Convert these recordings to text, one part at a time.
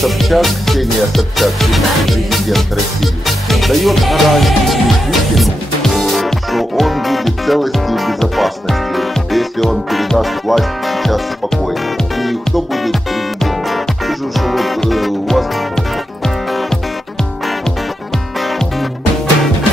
Собчак, Ксения Собчак, президент России, дает гарантию Путину, что он будет целости и безопасности, если он передаст власть сейчас спокойно. И кто будет президентом? Вижу, что вот э, у вас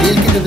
Тільки не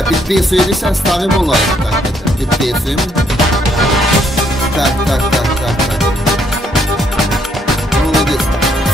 Все, підписуємося, ставимо лайк. Так, так, так. Підписуємо. Так, так, так, так, так. Молодець.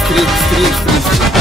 Стрім, стрім, стрім, стрім.